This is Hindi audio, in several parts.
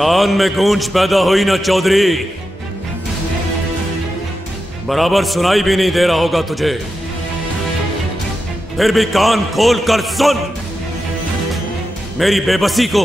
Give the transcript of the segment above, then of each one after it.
कान में गूंज पैदा हुई ना चौधरी। बराबर सुनाई भी नहीं दे रहा होगा तुझे। फिर भी कान खोल कर सुन। मेरी बेबसी को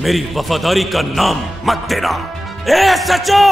मेरी वफादारी का नाम मत देना। ए सचो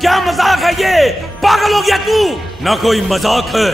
क्या मज़ाक है ये? पागल हो गया तू! ना कोई मज़ाक है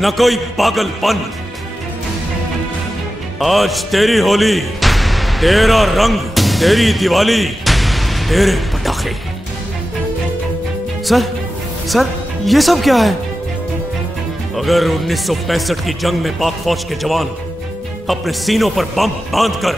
न कोई पागलपन। आज तेरी होली तेरा रंग तेरी दिवाली तेरे पटाखे। सर सर ये सब क्या है? अगर 1965 की जंग में पाक फौज के जवान अपने सीनों पर बम बांधकर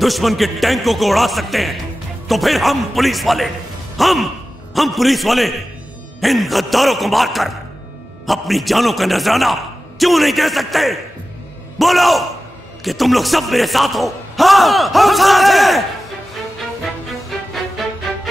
दुश्मन के टैंकों को उड़ा सकते हैं तो फिर हम पुलिस वाले हम हम पुलिस वाले इन गद्दारों को मारकर अपनी जानों का नजराना क्यों नहीं दे सकते? बोलो कि तुम लोग सब मेरे साथ हो। हाँ हम साथ हैं।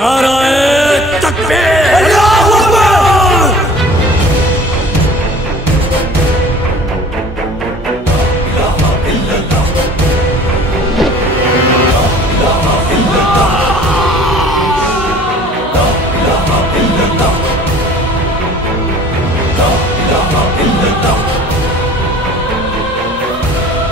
नाराए तकबीर।